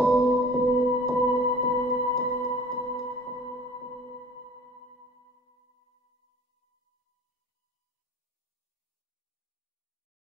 you